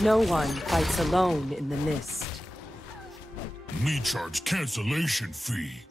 No one fights alone in the mist. Me charge cancellation fee.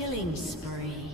Killing spree.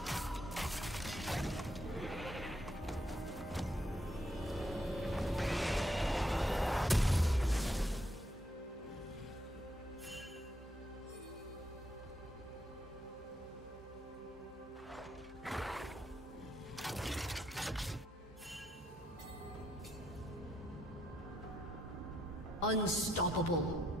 Unstoppable.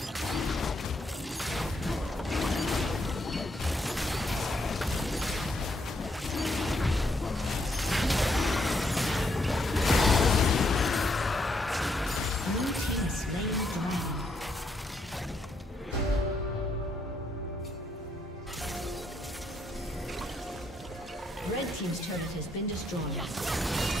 Turret has been destroyed. Killing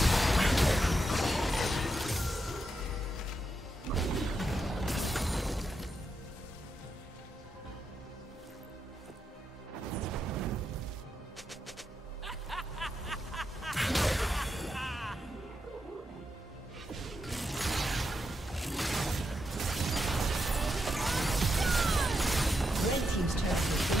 Thank you.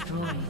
Destroyed.